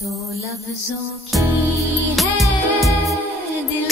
दो लफ्जों की है दिल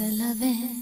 the loving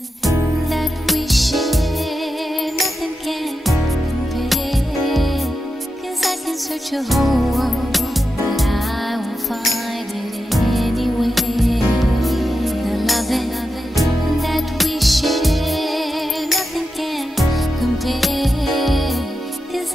that we share, nothing can compare. Cause I can search a whole world, but I won't find it anywhere. The loving that we share, nothing can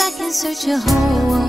I can search your whole world.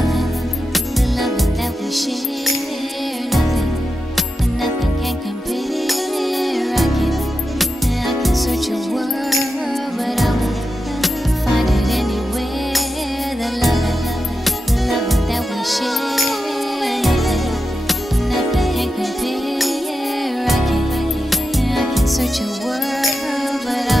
such world, but I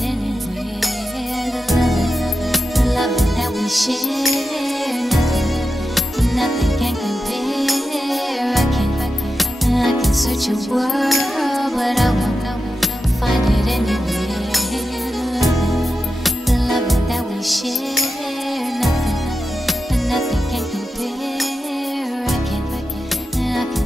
anywhere the the that we share.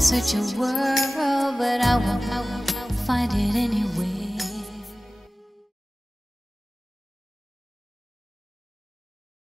Search such a world, but I won't find it anyway.